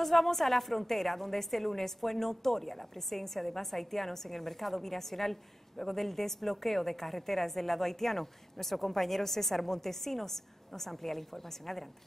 Nos vamos a la frontera, donde este lunes fue notoria la presencia de más haitianos en el mercado binacional luego del desbloqueo de carreteras del lado haitiano. Nuestro compañero César Montesinos nos amplía la información. Adelante.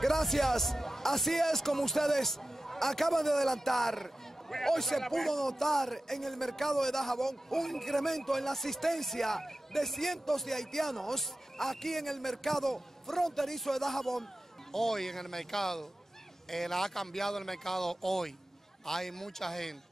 Gracias. Así es como ustedes acaban de adelantar. Hoy se pudo notar en el mercado de Dajabón un incremento en la asistencia de cientos de haitianos aquí en el mercado fronterizo de Dajabón hoy en el mercado, él ha cambiado el mercado hoy. Hay mucha gente.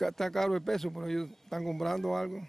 Está, caro el peso, pero ellos están comprando algo.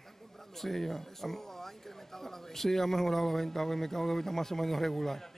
Sí, ya. ha incrementado la venta. Sí, ha mejorado la venta. el mercado de hoy está más o menos regular.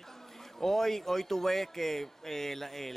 Hoy, hoy tú ves que eh,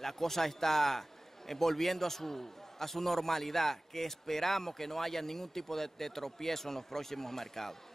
la, cosa está volviendo a su, a su normalidad, que esperamos que no haya ningún tipo de tropiezo en los próximos mercados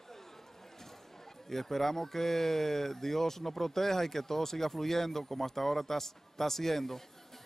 y esperamos que Dios nos proteja y que todo siga fluyendo como hasta ahora está, está haciendo.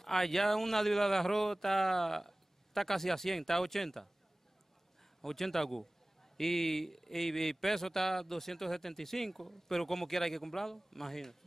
Allá una libra de arroz está, casi a 100, está a 80, 80 gu. Y, y, peso está a 275, pero como quiera hay que comprarlo, imagínate.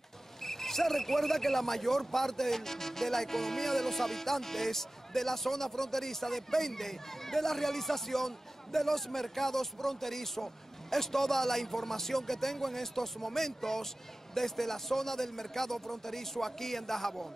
Se recuerda que la mayor parte de la economía de los habitantes de la zona fronteriza depende de la realización de los mercados fronterizos es toda la información que tengo en estos momentos desde la zona del mercado fronterizo aquí en Dajabón.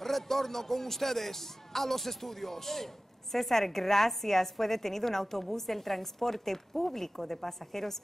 Retorno con ustedes a los estudios. César, gracias. Fue detenido un autobús del transporte público de pasajeros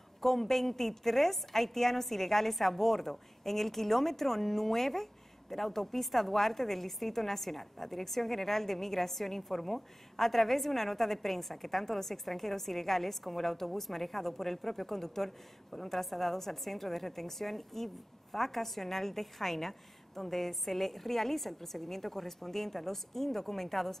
con 23 haitianos ilegales a bordo en el kilómetro 9 de la autopista Duarte del Distrito Nacional. La Dirección General de Migración informó a través de una nota de prensa que tanto los extranjeros ilegales como el autobús manejado por el propio conductor fueron trasladados al Centro de Retención y Vacacional de Jaina, donde se le realiza el procedimiento correspondiente a los indocumentados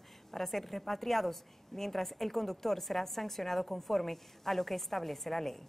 para ser repatriados, mientras el conductor será sancionado conforme a lo que establece la ley.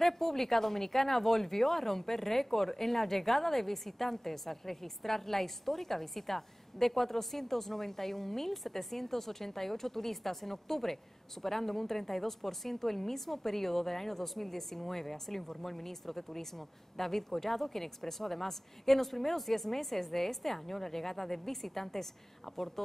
República Dominicana volvió a romper récord en la llegada de visitantes al registrar la histórica visita de 491.788 turistas en octubre, superando en un 32% el mismo periodo del año 2019. Así lo informó el ministro de Turismo, David Collado, quien expresó además que en los primeros 10 meses de este año la llegada de visitantes aportó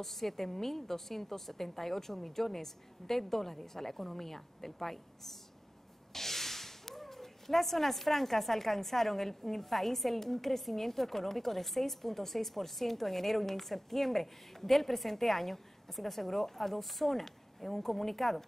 7.278 millones de dólares a la economía del país. Las zonas francas alcanzaron en el país el, un crecimiento económico de 6.6% en enero y en septiembre del presente año, así lo aseguró Adozona en un comunicado.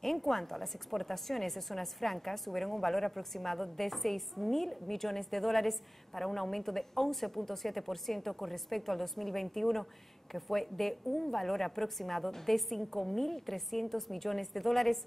En cuanto a las exportaciones de zonas francas, tuvieron un valor aproximado de 6 mil millones de dólares para un aumento de 11.7% con respecto al 2021, que fue de un valor aproximado de 5.300 millones de dólares.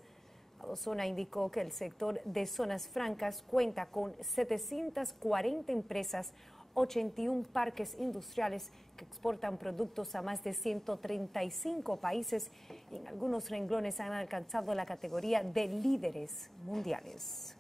Adozona indicó que el sector de zonas francas cuenta con 740 empresas, 81 parques industriales que exportan productos a más de 135 países y en algunos renglones han alcanzado la categoría de líderes mundiales.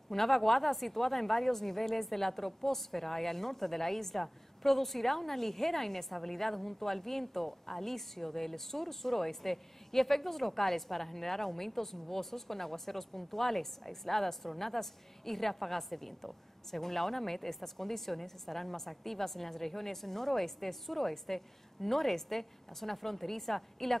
Una vaguada situada en varios niveles de la troposfera y al norte de la isla producirá una ligera inestabilidad junto al viento alisio del sur-suroeste y efectos locales para generar aumentos nubosos con aguaceros puntuales, aisladas, tronadas y ráfagas de viento. Según la ONAMED, estas condiciones estarán más activas en las regiones noroeste, suroeste, noreste, la zona fronteriza y la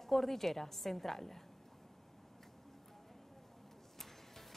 cordillera central.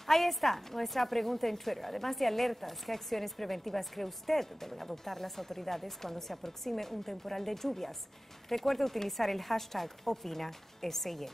Ahí está nuestra pregunta en Twitter. Además de alertas, ¿qué acciones preventivas cree usted deben adoptar las autoridades cuando se aproxime un temporal de lluvias? Recuerde utilizar el hashtag OpinaSL.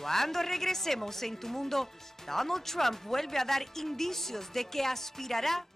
Cuando regresemos en tu mundo, Donald Trump vuelve a dar indicios de que aspirará